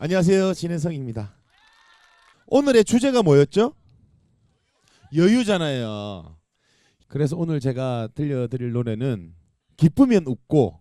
안녕하세요. 진혜성입니다. 오늘의 주제가 뭐였죠? 여유잖아요. 그래서 오늘 제가 들려드릴 노래는 기쁘면 웃고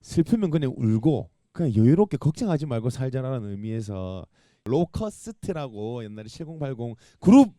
슬프면 그냥 울고 그냥 여유롭게 걱정하지 말고 살자라는 의미에서 로커스트라고 옛날에 7080 그룹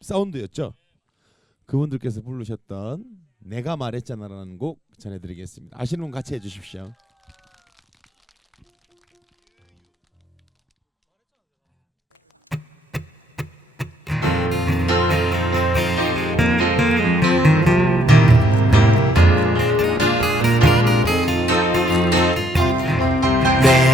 사운드였죠. 그분들께서 부르셨던 내가 말했잖아라는 곡 전해드리겠습니다. 아시는 분 같이 해주십시오.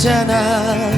말했잖아.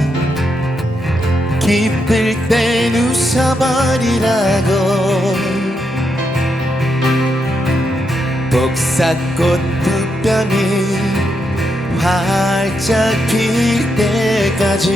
기쁠 땐 웃어버리라고. 복사꽃 두 편이 활짝 필 때까지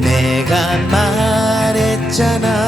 내가 말했잖아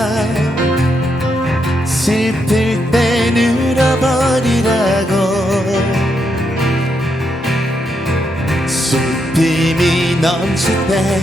넘칠 때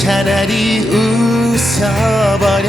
차라리 웃어버려.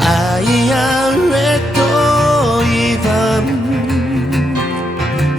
아이야 왜 또 이 밤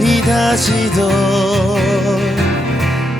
이 다시도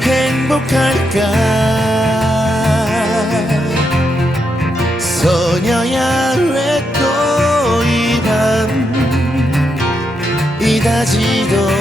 행복할까? 소녀야 왜 또 이 밤 이다지도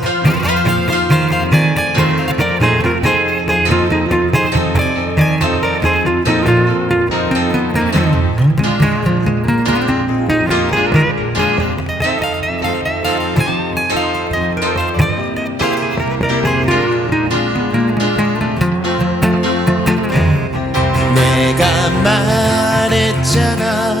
내가 말했잖아.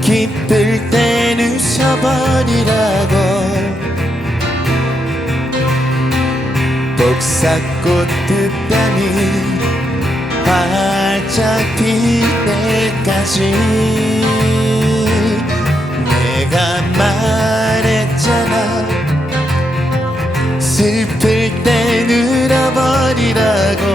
기쁠 땐 웃어버리라고. 복사꽃 두 뺨이 활짝 필 때까지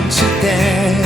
넘칠 때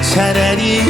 차라리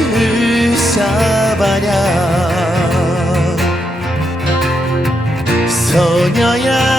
웃어버려 소녀야 왜